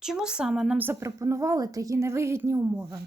Чому саме нам запропонували такі невигідні умови?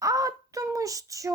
А тому що,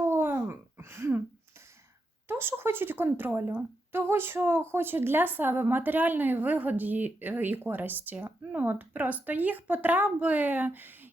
того, що хочуть контролю, того, що хочуть для себе матеріальної вигоди е, і користі. Ну, от просто їх потреби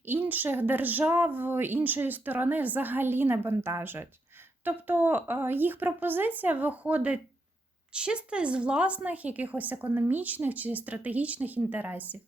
інших держав, іншої сторони взагалі не бентежать. Тобто е, їх пропозиція виходить чисто з власних якихось економічних чи стратегічних інтересів.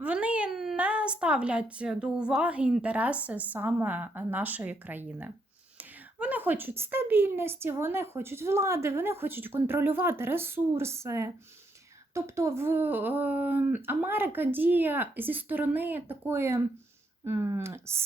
Вони не ставлять до уваги інтереси саме нашої країни. Вони хочуть стабільності, вони хочуть влади, вони хочуть контролювати ресурси. Тобто в е, Америка діє зі сторони такої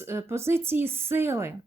е, позиції сили.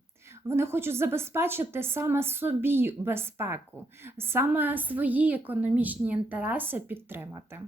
Вони хочуть забезпечити саме собі безпеку, саме свої економічні інтереси підтримати.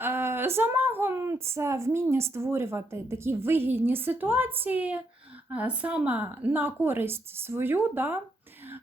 Е, За магом це вміння створювати такі вигідні ситуації е, саме на користь свою, да?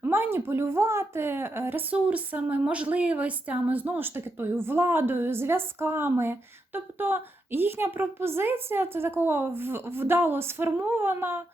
маніпулювати е, ресурсами, можливостями, знову ж таки тою владою, зв'язками. Тобто їхня пропозиція це такого вдало сформована,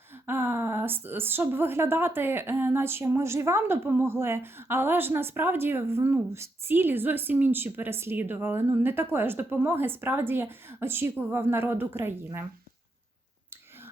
щоб виглядати, е, наче ми ж і вам допомогли, але ж насправді ну, цілі зовсім інші переслідували. Ну, не такої ж допомоги справді очікував народ України.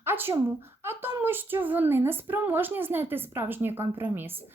А чому? А тому, що вони не спроможні знайти справжній компроміс.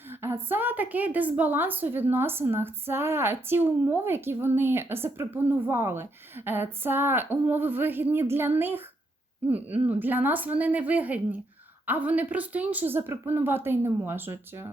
Це такий дисбаланс у відносинах, це ті умови, які вони запропонували. Е, Це умови вигідні для них. Ну, для нас вони не вигідні, а вони просто іншу запропонувати і не можуть. Е,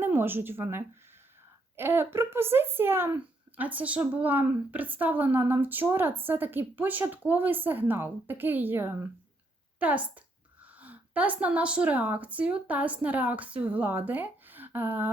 Не можуть вони. Е, Пропозиція, а це що була представлена нам вчора, це такий початковий сигнал, такий тест. Тест на нашу реакцію, тест на реакцію влади. Е,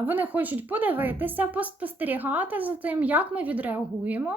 Вони хочуть подивитися, поспостерігати за тим, як ми відреагуємо,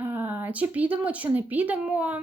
е, чи підемо, чи не підемо,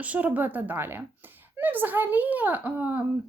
що робити далі. Ну взагалі ем,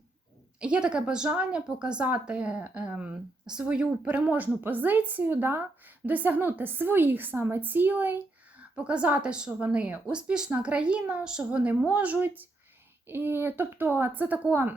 є таке бажання показати ем, свою переможну позицію, да? досягнути своїх саме цілей, показати, що вони успішна країна, що вони можуть. І, тобто, це тако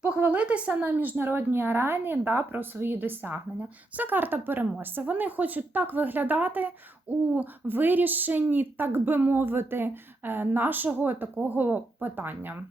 похвалитися на міжнародній арені да, про свої досягнення. Це карта переможця. Вони хочуть так виглядати у вирішенні, так би мовити, е, нашого такого питання.